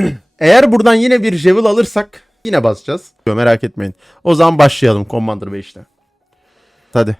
Eğer buradan yine bir Jewel alırsak yine basacağız. Merak etmeyin. O zaman başlayalım Commander 5'te. Hadi.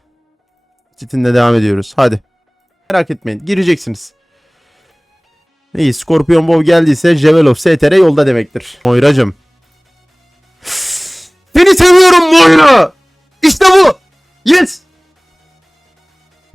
Citin'le devam ediyoruz. Hadi. Merak etmeyin. Gireceksiniz. İyi. Scorpion Bow geldiyse Jewel of STR yolda demektir. Moiracım. Seni seviyorum Moira. İşte bu. Yes.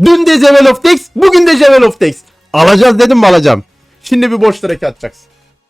Dün de Jewel of Dex, bugün de Jewel of Dex. Alacağız dedim mi alacağım. Şimdi bir boş trek atacaksın.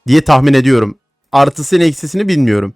Diye tahmin ediyorum. Artısını eksisini bilmiyorum.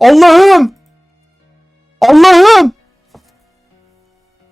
Allah'ım. Allah'ım.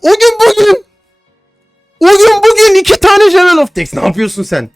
O gün bugün. O gün bugün iki tane Jewel of Dex. Ne yapıyorsun sen?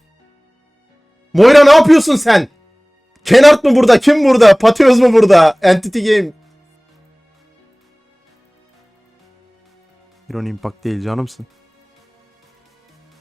Moira ne yapıyorsun sen? Kenart mı burada? Kim burada? Patios mu burada? Entity Game. Iron Impact değil canımsın.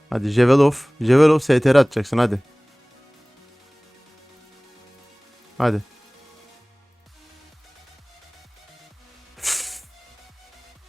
Hadi Jevelov. Jevelov STR atacaksın hadi. Hadi.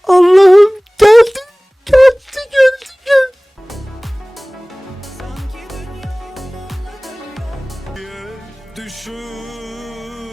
Allah'ım geldi. Geldi geldi geldi.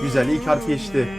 Güzel ilk harf geçti.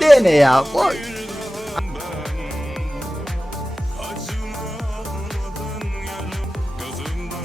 Dene ya. Boy.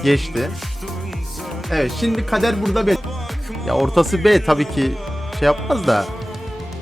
Geçti. Evet şimdi kader burada B. Ya ortası B tabii ki şey yapmaz da